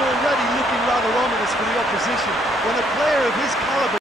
already looking rather ominous for the opposition when a player of his calibre